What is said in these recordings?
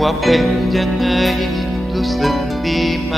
ว่าเป็นยังไงรู้สึกดีไหม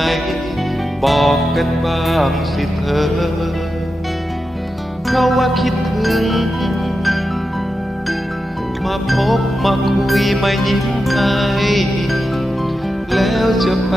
บอกกันบ้างสิเธอ เพราะว่าคิดถึง มาพบมาคุยมายิ้มให้แล้วจะไป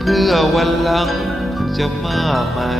เพื่อวันหลังจะมาใหม่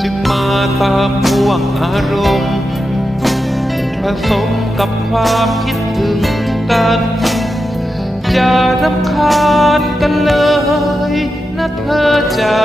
จึงมาตามห่วงอารมณ์ สมกับความคิดถึงกันอย่ารำคาญกันเลยนะเธอจ๋า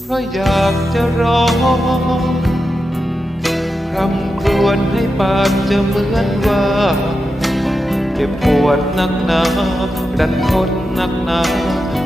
เพราะอยากจะร้องคำครวญให้ปานจะเหมือนว่าเจ็บปวดนักหนาดันทนนักหนา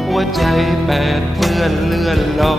หัวใจแปดเปื้อนเลื่อนลอ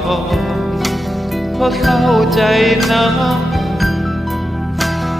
ย พราะเศร้าใจนะ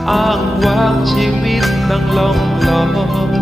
อ้างว้างชีวิตดังลองลอย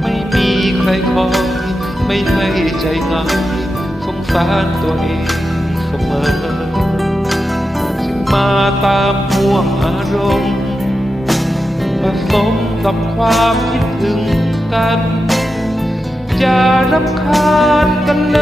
ไม่มีใครคอย ไม่ให้ใจง่ายสงสารตัวเองเสมอจึงมาตามห่วงอารมณ์ผสมกับความคิดถึงกัน อย่ารำคาญกันเล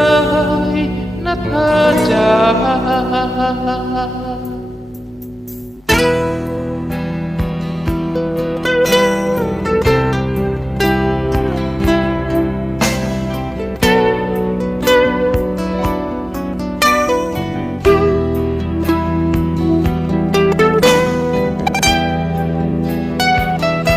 ย น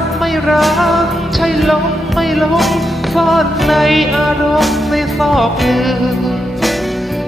กไม่รัก ใช่หลงไม่หลงซ่อนในอารมณ์ในซอกลึก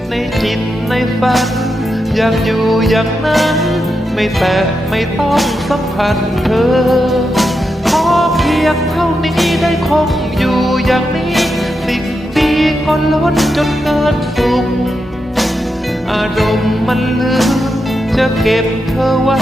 ในจิตในฝัน อยากอยู่อย่างนั้น ไม่แตะไม่ต้องสัมผัสเธอขอเพียงเท่านี้ได้คงอยู่อย่างนี้สิ่งดีก็ล้นจนเกินสุขอารมณ์มันลืมจะเก็บเธอไว้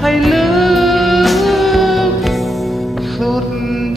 ให้ลึ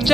ใจ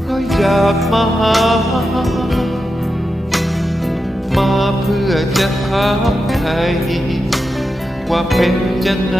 เพราะอยากมาหา มาเพื่อจะถามใครว่าเป็นยังไง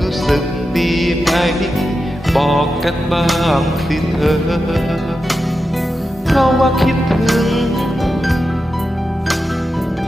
รู้สึกดีไหม บอกกันบ้างสิเธอ เพราะว่าคิดถึง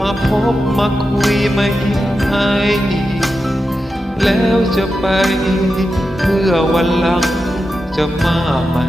มาพบมาคุยมายิ้มให้แล้วจะไปเพื่อวันหลังจะมาใหม่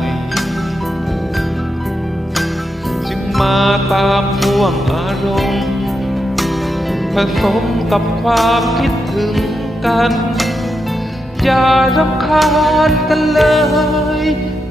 จึงมาตามห่วงอารมณ์ผสมกับความคิดถึงกัน อย่ารำคาญกันเลย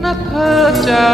นะเธอจ๋า